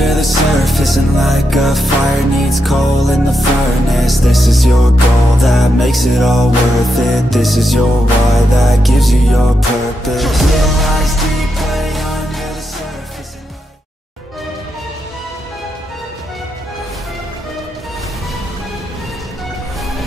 under the surface And like a fire needs coal in the furnace. This is your goal that makes it all worth it. This is your why that gives you your purpose.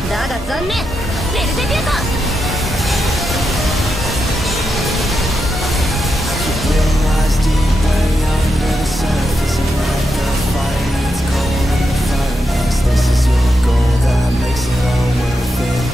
That が残念ベルゼビューター surface.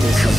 this is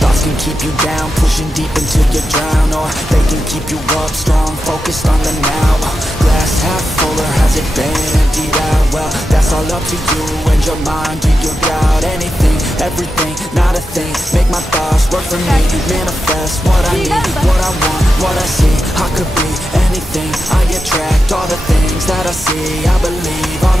Thoughts can keep you down, pushing deep until you drown Or they can keep you up strong, focused on the now Glass half full or has it been emptied out? Well, that's all up to you and your mind, do your doubt, anything everything, not a thing. Make my thoughts work for me Manifest what I need, what I want, what I see. I could be anything, I attract all the things that I see. I believe, I'll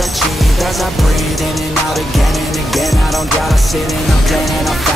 achieve as I breathe in and out again and again. I don't gotta sit and I'm planning,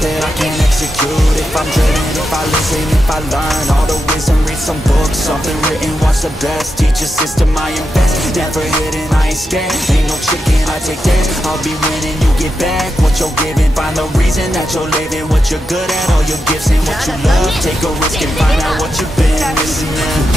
that I can't execute. If I'm driven, if I listen, if I learn All the wisdom, read some books, something written Watch the best, teach a system I invest Never hidden, I ain't scared. Ain't no chicken, I take that. I'll be winning, you get back What you're giving, find the reason that you're living What you're good at, all your gifts and what you love. Take a risk and find out what you've been missing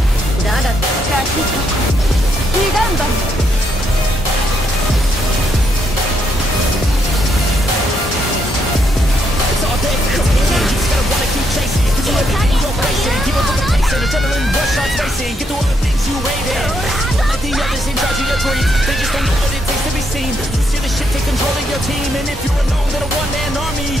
your team And if you're alone, then a one-man army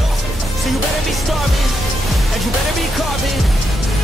So you better be starving And you better be carving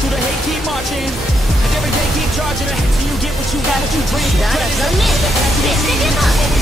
Through the hate, keep marching And every day keep charging ahead Till you get what you got, what you dream Gotta commit, this is it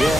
Yeah.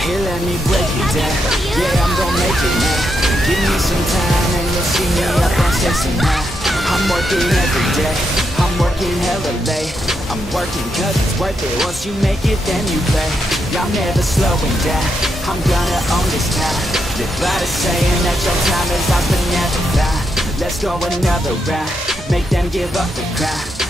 Here, let me break it down. Yeah, I'm gonna make it now. Give me some time and you'll see me up on stage somehow. I'm working every day, I'm working hella late I'm working cause it's worth it, once you make it then you play Y'all never slowing down, I'm gonna own this town Live by saying that your time is up but never found Let's go another round, make them give up the crowd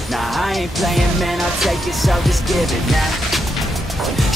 Nah, I ain't playing, man. I'll take it, so just give it now.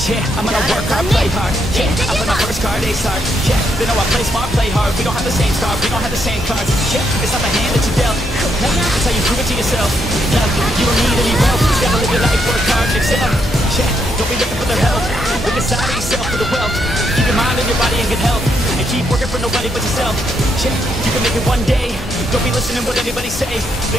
Yeah, I'm gonna work hard, play hard. Yeah, I put my first card, ace hard. Yeah, they know I play smart, play hard. We don't have the same start, we don't have the same cards. Yeah, it's not the hand that you dealt. It's how you prove it to yourself. Yeah, you don't need any wealth. You gotta live your life, work hard, and excel. Yeah, don't be looking for their help. Look inside of yourself for the wealth. Keep your mind and your body in good health. And keep working for nobody but yourself. Yeah, you can make it one day. Don't be listening what anybody say. They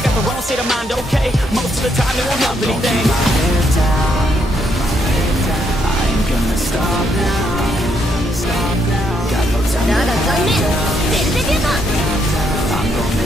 got the wrong state of mind, okay? Most of the time it won't help anything. My head down, my head down. I ain't gonna stop now. Stop now. Got no time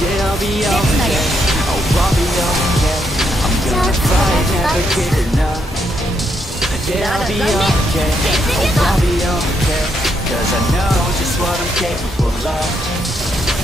Yeah, I'll be out. Yeah. I'll be out. Yeah. I'm gonna fight, never giving up. Yeah, I'll be okay. Oh, I'll be okay. Cause I know just what I'm capable of.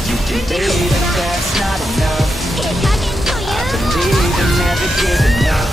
You can believe that that's not enough. I believe in never giving up.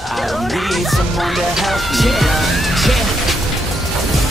I don't need someone to help me. Yeah, yeah.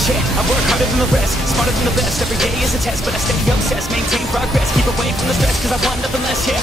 Yeah, I work harder than the rest, smarter than the best. Every day is a test, but I stay obsessed, maintain progress, keep away from the stress, cause I want nothing less. Yeah,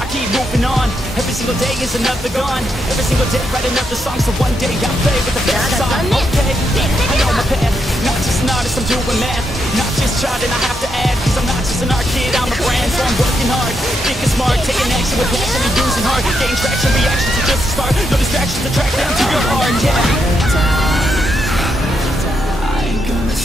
I keep moving on. Every single day is another gone. Every single day, write another song, so one day I'll play with the best song. Okay, I know my path. Not just an artist, I'm doing math. Not just charting, I have to add, cause I'm not just an art kid, I'm a brand, so I'm working hard. Thinking smart, taking action with passion and using heart. Gain traction, reactions are just a start. No distractions, attract them to your heart. Yeah.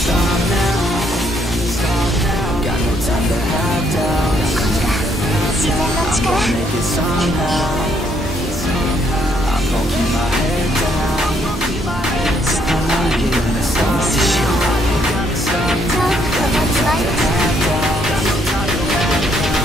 Stop now, stop now. Got no time to have doubts. I'm gonna make it somehow. I'm gonna keep my head down. I'm not gonna stop now. I'm gonna stop now. Got no time to have doubts.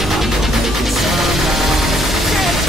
I'm gonna make it somehow.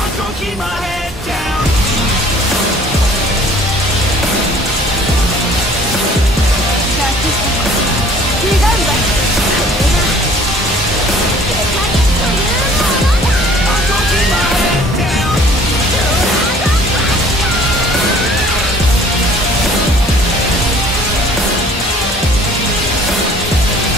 I'm gonna keep my head down.